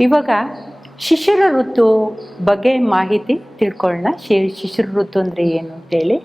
ಇವಾಗ ಶಿಶಿರ ಋತು ಬಗ್ಗೆ ಮಾಹಿತಿ ತಿಳ್ಕೊಳ್ಳೋಣ. ಶಿ- ಶಿಶಿರ ಋತು ಅಂದರೆ ಏನು ಅಂತೇಳಿ.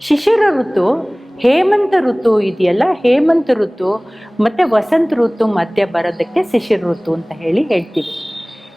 ಶಿಶಿರ ಋತು ಹೇಮಂತ ಋತು ಇದೆಯಲ್ಲ, ಹೇಮಂತ ಋತು ಮತ್ತು ವಸಂತ ಋತು ಮಧ್ಯೆ ಬರೋದಕ್ಕೆ ಶಿಶಿರ ಋತು ಅಂತ ಹೇಳಿ ಹೇಳ್ತೀವಿ.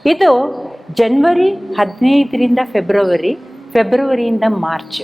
ಇದು ಜನ್ವರಿ ಹದಿನೈದರಿಂದ ಫೆಬ್ರವರಿ, ಫೆಬ್ರವರಿಯಿಂದ ಮಾರ್ಚ್.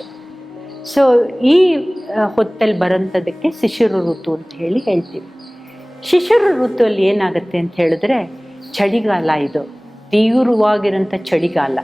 ಸೊ ಈ ಹೊತ್ತಲ್ಲಿ ಬರೋಂಥದ್ದಕ್ಕೆ ಶಿಶಿರ ಋತು ಅಂತ ಹೇಳಿ ಹೇಳ್ತೀವಿ. ಶಿಶಿರ ಋತುವಲ್ಲಿ ಏನಾಗುತ್ತೆ ಅಂತ ಹೇಳಿದ್ರೆ ಚಳಿಗಾಲ ಇದು. ತೀವ್ರವಾಗಿರೋಂಥ ಚಳಿಗಾಲ.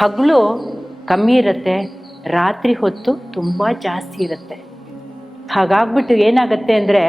ಹಗಲು ಕಮ್ಮಿ ಇರುತ್ತೆ, ರಾತ್ರಿ ಹೊತ್ತು ತುಂಬ ಜಾಸ್ತಿ ಇರುತ್ತೆ. ಹಾಗಾಗ್ಬಿಟ್ಟು ಏನಾಗುತ್ತೆ ಅಂದರೆ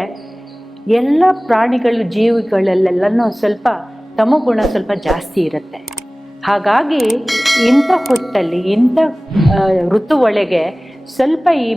ಎಲ್ಲ ಪ್ರಾಣಿಗಳು, ಜೀವಿಗಳಲ್ಲೆಲ್ಲನೂ ಸ್ವಲ್ಪ ತಮಗುಣ ಸ್ವಲ್ಪ ಜಾಸ್ತಿ ಇರುತ್ತೆ. ಹಾಗಾಗಿ ಇಂಥ ಹೊತ್ತಲ್ಲಿ, ಇಂಥ ಋತು ಸ್ವಲ್ಪ ಈ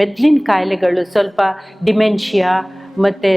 ಮೆದ್ಲಿನ ಕಾಯಿಲೆಗಳು, ಸ್ವಲ್ಪ ಡಿಮೆನ್ಷಿಯಾ ಮತ್ತು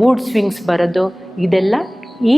ಮೂಡ್ ಸ್ವಿಂಗ್ಸ್ ಬರೋದು, ಇದೆಲ್ಲ ಈ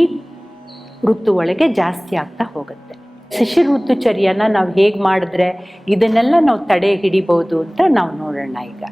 ಋತು ಒಳಗೆ ಜಾಸ್ತಿ ಆಗ್ತಾ ಹೋಗುತ್ತೆ. ಶಿಶಿರ ಋತುಚರ್ಯನ ನಾವು ಹೇಗೆ ಮಾಡಿದ್ರೆ ಇದನ್ನೆಲ್ಲ ನಾವು ತಡೆ ಹಿಡಿಬೋದು ಅಂತ ನಾವು ನೋಡೋಣ ಈಗ.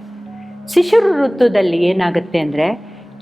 ಶಿಶಿರ ಋತುದಲ್ಲಿ ಏನಾಗುತ್ತೆ ಅಂದರೆ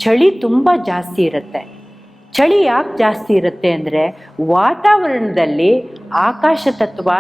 ಚಳಿ ತುಂಬ ಜಾಸ್ತಿ ಇರುತ್ತೆ. ಚಳಿ ಯಾಕೆ ಜಾಸ್ತಿ ಇರುತ್ತೆ ಅಂದರೆ ವಾತಾವರಣದಲ್ಲಿ ಆಕಾಶ ತತ್ವ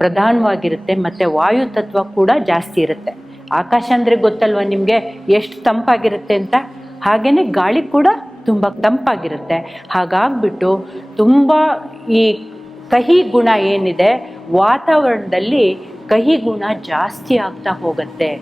ಪ್ರಧಾನವಾಗಿರುತ್ತೆ, ಮತ್ತು ವಾಯು ತತ್ವ ಕೂಡ ಜಾಸ್ತಿ ಇರುತ್ತೆ. ಆಕಾಶ ಅಂದರೆ ಗೊತ್ತಲ್ವ ನಿಮಗೆ? ಎಷ್ಟು ತಂಪಾಗಿರುತ್ತೆ ಅಂತ? ಹಾಗೆಯೇ ಗಾಳಿ ಕೂಡ ತುಂಬ ತಂಪಾಗಿರುತ್ತೆ. ಹಾಗಾಗ್ಬಿಟ್ಟು ತುಂಬ ಈ ಕಹಿ ಗುಣ ಏನಿದೆ? ವಾತಾವರಣದಲ್ಲಿ ಕಹಿ ಗುಣ ಜಾಸ್ತಿ ಆಗ್ತಾ ಹೋಗುತ್ತೆ.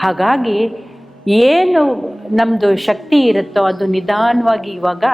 ಹಾಗಾಗಿ ಏನು ನಮ್ಮದು ಶಕ್ತಿ ಇರುತ್ತೋ ಅದು ನಿಧಾನವಾಗಿ ಇವಾಗ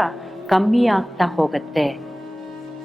ಕಮ್ಮಿ ಆಗ್ತಾ ಹೋಗುತ್ತೆ.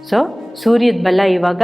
ಸೊ ಸೂರ್ಯದ ಬಲ ಇವಾಗ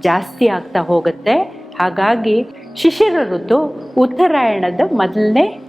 ಜಾಸ್ತಿ ಆಗ್ತಾ ಹೋಗುತ್ತೆ. ಹಾಗಾಗಿ ಶಿಶಿರ ಋತು ಉತ್ತರಾಯಣದ ಮೊದಲನೇ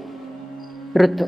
ಋತು.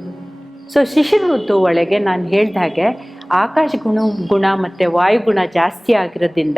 ಸೊ ಶಿಶಿರ ಋತು ಒಳಗೆ ನಾನು ಹೇಳ್ದ ಹಾಗೆ ಆಕಾಶ ಗುಣ ಗುಣ ಮತ್ತು ವಾಯುಗುಣ ಜಾಸ್ತಿ ಆಗಿರೋದ್ರಿಂದ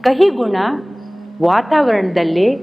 ಕಹಿ ಗುಣ ವಾತಾವರಣದಲ್ಲಿ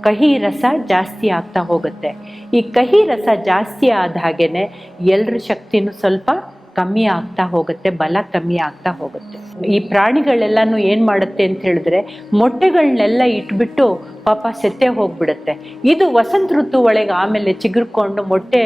ಕಹಿ ರಸ ಜಾಸ್ತಿ ಆಗ್ತಾ ಹೋಗುತ್ತೆ. ಈ ಕಹಿ ರಸ ಜಾಸ್ತಿ ಆದ ಹಾಗೇ ಎಲ್ಲರ ಶಕ್ತಿನೂ ಸ್ವಲ್ಪ ಕಮ್ಮಿ ಆಗ್ತಾ ಹೋಗುತ್ತೆ, ಬಲ ಕಮ್ಮಿ ಆಗ್ತಾ ಹೋಗುತ್ತೆ. ಈ ಪ್ರಾಣಿಗಳೆಲ್ಲನೂ ಏನು ಮಾಡುತ್ತೆ ಅಂತ ಹೇಳಿದ್ರೆ ಮೊಟ್ಟೆಗಳನ್ನೆಲ್ಲ ಇಟ್ಬಿಟ್ಟು ಪಾಪ ಸೆತ್ತೆ ಹೋಗ್ಬಿಡುತ್ತೆ. ಇದು ವಸಂತ ಋತು ಒಳಗೆ ಆಮೇಲೆ ಚಿಗುರ್ಕೊಂಡು ಮೊಟ್ಟೆ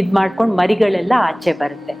ಇದು ಮಾಡ್ಕೊಂಡು ಮರಿಗಳೆಲ್ಲ ಆಚೆ ಬರುತ್ತೆ.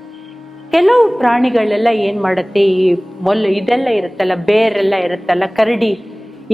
ಕೆಲವು ಪ್ರಾಣಿಗಳೆಲ್ಲ ಏನು ಮಾಡುತ್ತೆ, ಈ ಮೊಲ್ಲ ಇದೆಲ್ಲ ಇರುತ್ತಲ್ಲ, ಬೇರೆಲ್ಲ ಇರುತ್ತಲ್ಲ, ಕರಡಿ.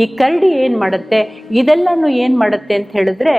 ಈ ಕರಡಿ ಏನು ಮಾಡುತ್ತೆ, ಇದೆಲ್ಲನೂ ಏನು ಮಾಡುತ್ತೆ ಅಂತ ಹೇಳಿದ್ರೆ,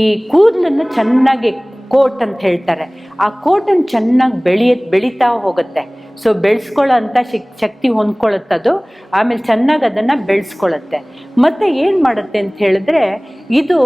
ಈ ಕೂದಲನ್ನು ಚೆನ್ನಾಗಿ ಕೋಟ್ ಅಂತ ಹೇಳ್ತಾರೆ. ಆ ಕೋಟನ್ನು ಚೆನ್ನಾಗಿ ಬೆಳೆಯ, ಬೆಳೀತಾ ಹೋಗುತ್ತೆ. ಸೊ ಬೆಳೆಸ್ಕೊಳ್ಳೋ ಅಂಥ ಶಕ್ ಶಕ್ತಿ ಹೊಂದ್ಕೊಳ್ಳುತ್ತದು. ಆಮೇಲೆ ಚೆನ್ನಾಗಿ ಅದನ್ನು ಬೆಳೆಸ್ಕೊಳ್ಳುತ್ತೆ. ಮತ್ತು ಏನು ಮಾಡುತ್ತೆ ಅಂತ ಹೇಳಿದ್ರೆ, ಇದು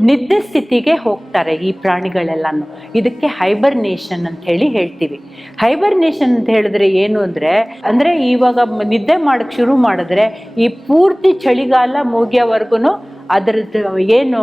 ನಿದ್ದೆ ಸ್ಥಿತಿಗೆ ಹೋಗ್ತಾರೆ ಈ ಪ್ರಾಣಿಗಳೆಲ್ಲನೂ. ಇದಕ್ಕೆ ಹೈಬರ್ನೇಷನ್ ಅಂತ ಹೇಳಿ ಹೇಳ್ತೀವಿ. ಹೈಬರ್ನೇಷನ್ ಅಂತ ಹೇಳಿದ್ರೆ ಏನು ಅಂದರೆ ಅಂದರೆ ಇವಾಗ ನಿದ್ದೆ ಮಾಡೋಕ್ಕೆ ಶುರು ಮಾಡಿದ್ರೆ ಈ ಪೂರ್ತಿ ಚಳಿಗಾಲ ಮುಗಿಯೋವರೆಗೂ ಅದರದ್ದು ಏನು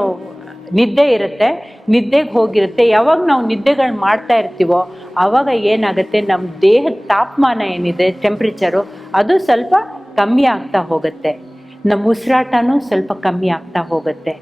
ನಿದ್ದೆ ಇರುತ್ತೆ, ನಿದ್ದೆಗೆ ಹೋಗಿರುತ್ತೆ. ಯಾವಾಗ ನಾವು ನಿದ್ದೆಗಳು ಮಾಡ್ತಾ ಇರ್ತೀವೋ ಆವಾಗ ಏನಾಗುತ್ತೆ ನಮ್ಮ ದೇಹದ ತಾಪಮಾನ ಏನಿದೆ ಟೆಂಪ್ರೇಚರು ಅದು ಸ್ವಲ್ಪ ಕಮ್ಮಿ ಆಗ್ತಾ ಹೋಗುತ್ತೆ. ನಮ್ಮ ಉಸಿರಾಟನೂ ಸ್ವಲ್ಪ ಕಮ್ಮಿ ಆಗ್ತಾ ಹೋಗುತ್ತೆ.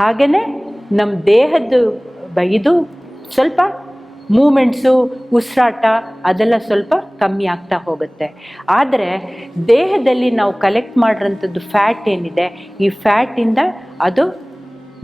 ಹಾಗೆಯೇ ನಮ್ಮ ದೇಹದ ಇದು ಸ್ವಲ್ಪ ಮೂಮೆಂಟ್ಸು ಉಸಿರಾಟ, ಅದೆಲ್ಲ ಸ್ವಲ್ಪ ಕಮ್ಮಿ ಆಗ್ತಾ ಹೋಗುತ್ತೆ. ಆದರೆ ದೇಹದಲ್ಲಿ ನಾವು ಕಲೆಕ್ಟ್ ಮಾಡಿರೋಂಥದ್ದು ಫ್ಯಾಟ್ ಏನಿದೆ, ಈ ಫ್ಯಾಟಿಂದ ಅದು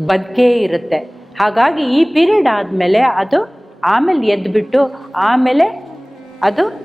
ಬದುಕೇ ಇರುತ್ತೆ. ಹಾಗಾಗಿ ಈ ಪೀರಿಯಡ್ ಆದಮೇಲೆ ಅದು ಆಮೇಲೆ ಎದ್ದುಬಿಟ್ಟು ಆಮೇಲೆ ಅದು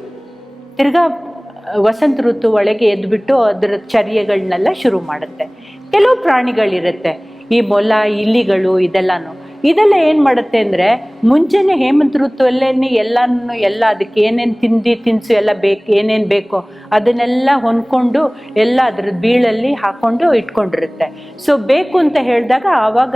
ತಿರ್ಗಾ ವಸಂತ ಋತು ಒಳಗೆ ಎದ್ದುಬಿಟ್ಟು ಅದರ ಚರ್ಯಗಳನ್ನೆಲ್ಲ ಶುರು ಮಾಡುತ್ತೆ. ಕೆಲವು ಪ್ರಾಣಿಗಳಿರುತ್ತೆ. ಈ ಮೊಲ, ಇಲಿಗಳು ಇದೆಲ್ಲನೂ. ಇದೆಲ್ಲ ಏನು ಮಾಡುತ್ತೆ ಅಂದರೆ ಮುಂಚೆನೇ ಹೇಮಂತ ಋತುವಲ್ಲೇ ಎಲ್ಲನೂ ಎಲ್ಲ ಅದಕ್ಕೆ ಏನೇನು ತಿಂಡಿ ತಿನಿಸು ಎಲ್ಲ ಬೇಕು ಏನೇನು ಬೇಕೋ ಅದನ್ನೆಲ್ಲ ಹೊಂದ್ಕೊಂಡು ಎಲ್ಲ ಅದ್ರ ಬೀಳಲ್ಲಿ ಹಾಕೊಂಡು ಇಟ್ಕೊಂಡಿರುತ್ತೆ. ಸೊ ಬೇಕು ಅಂತ ಹೇಳಿದಾಗ ಆವಾಗ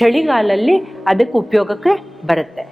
ಚಳಿಗಾಲಲ್ಲಿ ಅದಕ್ಕೆ ಉಪಯೋಗಕ್ಕೆ ಬರುತ್ತೆ.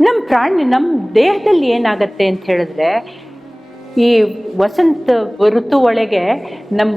ನಮ್ಮ ಪ್ರಾಣಿ ನಮ್ಮ ದೇಹದಲ್ಲಿ ಏನಾಗತ್ತೆ ಅಂತ ಹೇಳಿದ್ರೆ ಈ ವಸಂತ ಋತು ಒಳಗೆ ನಮ್ಮ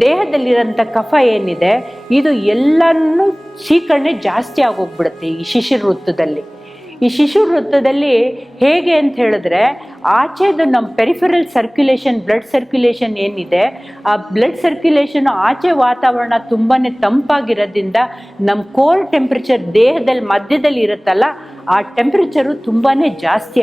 ದೇಹದಲ್ಲಿರೋಂಥ ಕಫ ಏನಿದೆ, ಇದು ಎಲ್ಲನೂ ಶೀಕರಣೆ ಜಾಸ್ತಿ ಆಗೋಗ್ಬಿಡುತ್ತೆ ಈ ಶಿಶಿರ ಋತುದಲ್ಲಿ. ಈ ಶಿಶು ವೃತ್ತದಲ್ಲಿ ಹೇಗೆ ಅಂತ ಹೇಳಿದ್ರೆ, ಆಚೆದು ನಮ್ಮ ಪೆರಿಫೆರಲ್ ಸರ್ಕ್ಯುಲೇಷನ್ ಬ್ಲಡ್ ಸರ್ಕ್ಯುಲೇಷನ್ ಏನಿದೆ, ಆ ಬ್ಲಡ್ ಸರ್ಕ್ಯುಲೇಷನ್ ಆಚೆ ವಾತಾವರಣ ತುಂಬಾ ತಂಪಾಗಿರೋದ್ರಿಂದ ನಮ್ಮ ಕೋರ್ ಟೆಂಪ್ರೇಚರ್ ದೇಹದಲ್ಲಿ, ಮಧ್ಯದಲ್ಲಿ ಇರುತ್ತಲ್ಲ, ಆ ಟೆಂಪ್ರೇಚರು ತುಂಬಾ ಜಾಸ್ತಿ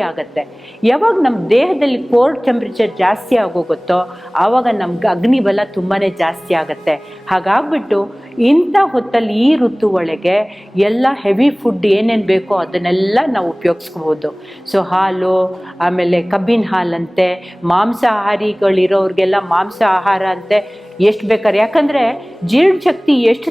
ಆಗುತ್ತೆ. ಯಾವಾಗ ನಮ್ಮ ದೇಹದಲ್ಲಿ ಕೋರ್ ಟೆಂಪ್ರೇಚರ್ ಜಾಸ್ತಿ ಆಗೋಗುತ್ತೋ, ಆವಾಗ ನಮ್ಗೆ ಅಗ್ನಿಬಲ ತುಂಬಾ ಜಾಸ್ತಿ ಆಗುತ್ತೆ. ಹಾಗಾಗ್ಬಿಟ್ಟು ಇಂಥ ಹೊತ್ತಲ್ಲಿ ಈ ಋತು ಒಳಗೆ ಎಲ್ಲ ಹೆವಿ ಫುಡ್ ಏನೇನು ಬೇಕೋ ಅದನ್ನೆಲ್ಲ ನಾವು ಉಪಯೋಗಿಸ್ಕೋಬೋದು. ಸೊ ಹಾಲು, ಆಮೇಲೆ ಕಬ್ಬಿನ ಹಾಲಂತೆ, ಮಾಂಸಾಹಾರಿಗಳಿರೋರಿಗೆಲ್ಲ ಮಾಂಸ ಆಹಾರ ಅಂತೆ ಎಷ್ಟು ಬೇಕಾದ್ರೆ ಯಾಕಂದರೆ ಜೀರ್ಣಶಕ್ತಿ ಎಷ್ಟು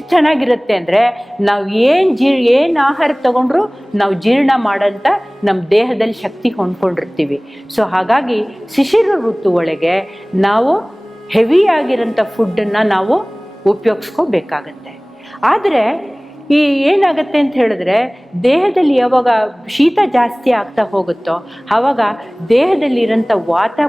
ಚೆನ್ನಾಗಿರುತ್ತೆ ಅಂದರೆ ನಾವು ಏನು ಜೀ ಏನು ಆಹಾರ ತಗೊಂಡ್ರು ನಾವು ಜೀರ್ಣ ಮಾಡೋಂಥ ನಮ್ಮ ದೇಹದಲ್ಲಿ ಶಕ್ತಿ ಹೊಂದ್ಕೊಂಡಿರ್ತೀವಿ. ಸೊ ಹಾಗಾಗಿ ಶಿಶಿರ ಋತು ಒಳಗೆ ನಾವು ಹೆವಿ ಆಗಿರೋಂಥ ಫುಡ್ಡನ್ನು ನಾವು ಉಪಯೋಗಿಸ್ಕೋಬೇಕಾಗತ್ತೆ. ಆದರೆ ಈ ಏನಾಗುತ್ತೆ ಅಂತ ಹೇಳಿದ್ರೆ, ದೇಹದಲ್ಲಿ ಯಾವಾಗ ಶೀತ ಜಾಸ್ತಿ ಆಗ್ತಾ ಹೋಗುತ್ತೋ ಆವಾಗ ದೇಹದಲ್ಲಿರೋಂಥ ವಾತ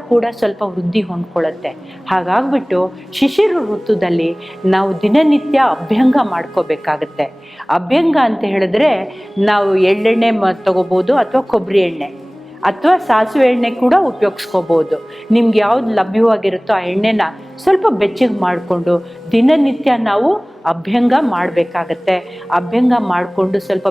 ಕೂಡ ಸ್ವಲ್ಪ ವೃದ್ಧಿ ಹೊಂದ್ಕೊಳ್ಳುತ್ತೆ. ಹಾಗಾಗ್ಬಿಟ್ಟು ಶಿಶಿರ ಋತುದಲ್ಲಿ ನಾವು ದಿನನಿತ್ಯ ಅಭ್ಯಂಗ ಮಾಡ್ಕೋಬೇಕಾಗತ್ತೆ. ಅಭ್ಯಂಗ ಅಂತ ಹೇಳಿದ್ರೆ ನಾವು ಎಳ್ಳೆಣ್ಣೆ ತಗೋಬೋದು ಅಥವಾ ಕೊಬ್ಬರಿ ಎಣ್ಣೆ. ಅಥವಾ ಸಾಸಿವೆ ಎಣ್ಣೆ ಕೂಡ ಉಪಯೋಗಿಸ್ಕೋಬೋದು. ನಿಮ್ಗೆ ಯಾವ್ದು ಲಭ್ಯವಾಗಿರುತ್ತೋ ಆ ಎಣ್ಣೆನ ಸ್ವಲ್ಪ ಬೆಚ್ಚಗೆ ಮಾಡಿಕೊಂಡು ದಿನನಿತ್ಯ ನಾವು ಅಭ್ಯಂಗ ಮಾಡಬೇಕಾಗತ್ತೆ. ಅಭ್ಯಂಗ ಮಾಡಿಕೊಂಡು ಸ್ವಲ್ಪ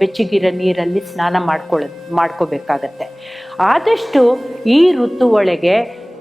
ಬೆಚ್ಚಗಿರೋ ನೀರಲ್ಲಿ ಸ್ನಾನ ಮಾಡ್ಕೊಳ್ಳೋ ಮಾಡ್ಕೋಬೇಕಾಗತ್ತೆ. ಆದಷ್ಟು ಈ ಋತು ಒಳಗೆ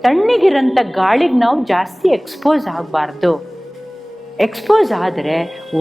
ತಣ್ಣಗಿರೋಂಥ ಗಾಳಿಗೆ ನಾವು ಜಾಸ್ತಿ ಎಕ್ಸ್ಪೋಸ್ ಆಗಬಾರ್ದು. ಎಕ್ಸ್ಪೋಸ್ ಆದರೆ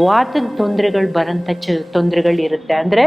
ವಾತದ ತೊಂದರೆಗಳು ಬರೋಂಥ ಚ ತೊಂದರೆಗಳಿರುತ್ತೆ ಅಂದರೆ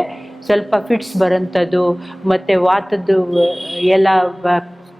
ಸ್ವಲ್ಪ ಫಿಟ್ಸ್ ಬರೋಂಥದ್ದು ಮತ್ತು ವಾತದ್ದು, ಎಲ್ಲ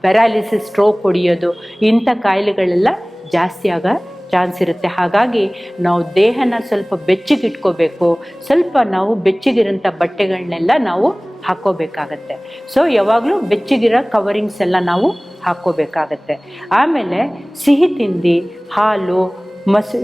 ಪ್ಯಾರಾಲಿಸಿಸ್ ಸ್ಟ್ರೋಕ್ ಹೊಡಿಯೋದು, ಇಂಥ ಕಾಯಿಲೆಗಳೆಲ್ಲ ಜಾಸ್ತಿ ಆಗ ಚಾನ್ಸ್ ಇರುತ್ತೆ. ಹಾಗಾಗಿ ನಾವು ದೇಹನ ಸ್ವಲ್ಪ ಬೆಚ್ಚಗಿಟ್ಕೋಬೇಕು. ಸ್ವಲ್ಪ ನಾವು ಬೆಚ್ಚಗಿರೋಂಥ ಬಟ್ಟೆಗಳನ್ನೆಲ್ಲ ನಾವು ಹಾಕೋಬೇಕಾಗತ್ತೆ ಸೊ ಯಾವಾಗಲೂ ಬೆಚ್ಚಗಿರೋ ಕವರಿಂಗ್ಸ್ ಎಲ್ಲ ನಾವು ಹಾಕೋಬೇಕಾಗತ್ತೆ ಆಮೇಲೆ ಸಿಹಿ ತಿಂಡಿ, ಹಾಲು ಮಸ್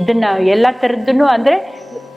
ಇದನ್ನು ಎಲ್ಲ ಥರದ್ದನ್ನು ಅಂದರೆ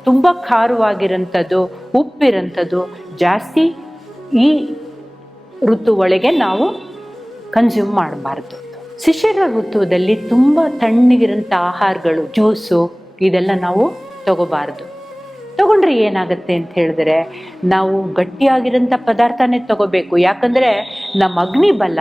ತುಂಬ ಖಾರವಾಗಿರೋಂಥದ್ದು, ಉಪ್ಪಿರೋಂಥದ್ದು, ಜಾಸ್ತಿ ಈ ಋತು ಒಳಗೆ ನಾವು ಕನ್ಸ್ಯೂಮ್ ಮಾಡಬಾರ್ದು. ಶಿಶಿರ ಋತುದಲ್ಲಿ ತುಂಬ ತಣ್ಣಗಿರೋಂಥ ಆಹಾರಗಳು, ಜ್ಯೂಸು, ಇದೆಲ್ಲ ನಾವು ತಗೋಬಾರ್ದು. ತಗೊಂಡ್ರೆ ಏನಾಗುತ್ತೆ ಅಂತ ಹೇಳಿದ್ರೆ ನಾವು ಗಟ್ಟಿಯಾಗಿರೋಂಥ ಪದಾರ್ಥನೇ ತಗೋಬೇಕು. ಯಾಕಂದರೆ ನಮ್ಮ ಅಗ್ನಿ ಬಲ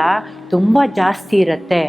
ತುಂಬ ಜಾಸ್ತಿ ಇರುತ್ತೆ.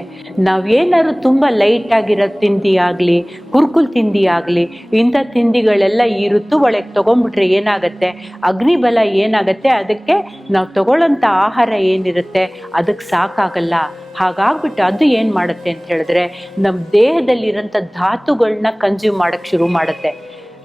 ನಾವೇನಾದ್ರು ತುಂಬ ಲೈಟಾಗಿರೋ ತಿಂಡಿ ಆಗಲಿ, ಕುರ್ಕುಲ್ ತಿಂಡಿ ಆಗಲಿ, ಇಂಥ ತಿಂಡಿಗಳೆಲ್ಲ ಈ ಋತು ಒಳಗೆ ತೊಗೊಂಡ್ಬಿಟ್ರೆ ಏನಾಗುತ್ತೆ? ಅಗ್ನಿ ಬಲ ಏನಾಗುತ್ತೆ? ಅದಕ್ಕೆ ನಾವು ತಗೊಳ್ಳೋಂಥ ಆಹಾರ ಏನಿರುತ್ತೆ? ಅದಕ್ಕೆ ಸಾಕಾಗಲ್ಲ. ಹಾಗಾಗ್ಬಿಟ್ಟು ಅದು ಏನು ಮಾಡುತ್ತೆ ಅಂತ ಹೇಳಿದ್ರೆ ನಮ್ಮ ದೇಹದಲ್ಲಿರೋಂಥ ಧಾತುಗಳನ್ನ ಕನ್ಸ್ಯೂಮ್ ಮಾಡೋಕ್ಕೆ ಶುರು ಮಾಡುತ್ತೆ.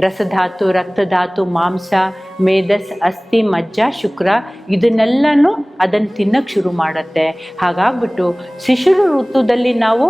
ರಸಧಾತು, ರಕ್ತಧಾತು, ಮಾಂಸ, ಮೇಧಸ್, ಅಸ್ಥಿ, ಮಜ್ಜ, ಶುಕ್ರ ಇದನ್ನೆಲ್ಲನೂ ಅದನ್ನು ತಿನ್ನಕ್ಕೆ ಶುರು ಮಾಡುತ್ತೆ. ಹಾಗಾಗ್ಬಿಟ್ಟು ಶಿಶುರು ಋತುದಲ್ಲಿ ನಾವು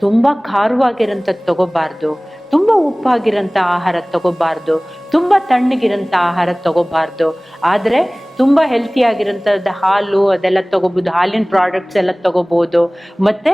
ತುಂಬ ಖಾರವಾಗಿರೋಂಥದ್ದು ತಗೋಬಾರ್ದು, ತುಂಬ ಉಪ್ಪಾಗಿರೋಂಥ ಆಹಾರ ತಗೋಬಾರ್ದು, ತುಂಬ ತಣ್ಣಗಿರೋಂಥ ಆಹಾರ ತಗೋಬಾರ್ದು. ಆದರೆ ತುಂಬ ಹೆಲ್ತಿಯಾಗಿರೋಂಥದ್ದು ಹಾಲು ಅದೆಲ್ಲ ತಗೋಬೋದು, ಹಾಲಿನ ಪ್ರಾಡಕ್ಟ್ಸ್ ಎಲ್ಲ ತಗೋಬೋದು, ಮತ್ತು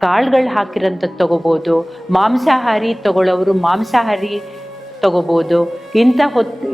ಕಾಳುಗಳು ಹಾಕಿರೋಂಥದ್ದು ತಗೋಬೋದು, ಮಾಂಸಾಹಾರಿ ತಗೊಳ್ಳೋರು ಮಾಂಸಾಹಾರಿ ತಗೋಬೋದು. ಇಂಥ ಹೊತ್ತು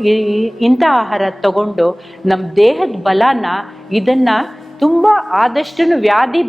ಇಂಥ ಆಹಾರ ತಗೊಂಡು ನಮ್ಮ ದೇಹದ ಬಲನ ಇದನ್ನು ತುಂಬ ಆದಷ್ಟು ವ್ಯಾಧಿ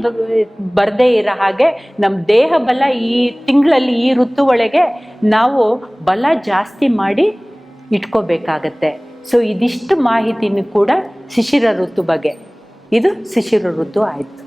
ಬರದೇ ಇರೋ ಹಾಗೆ ನಮ್ಮ ದೇಹ ಬಲ ಈ ತಿಂಗಳಲ್ಲಿ ಈ ಋತು ಒಳಗೆ ನಾವು ಬಲ ಜಾಸ್ತಿ ಮಾಡಿ ಇಟ್ಕೋಬೇಕಾಗತ್ತೆ. ಸೊ, ಇದಿಷ್ಟು ಮಾಹಿತಿನೂ ಕೂಡ ಶಿಶಿರ ಋತು ಬಗ್ಗೆ. ಇದು ಶಿಶಿರ ಋತು ಆಯಿತು.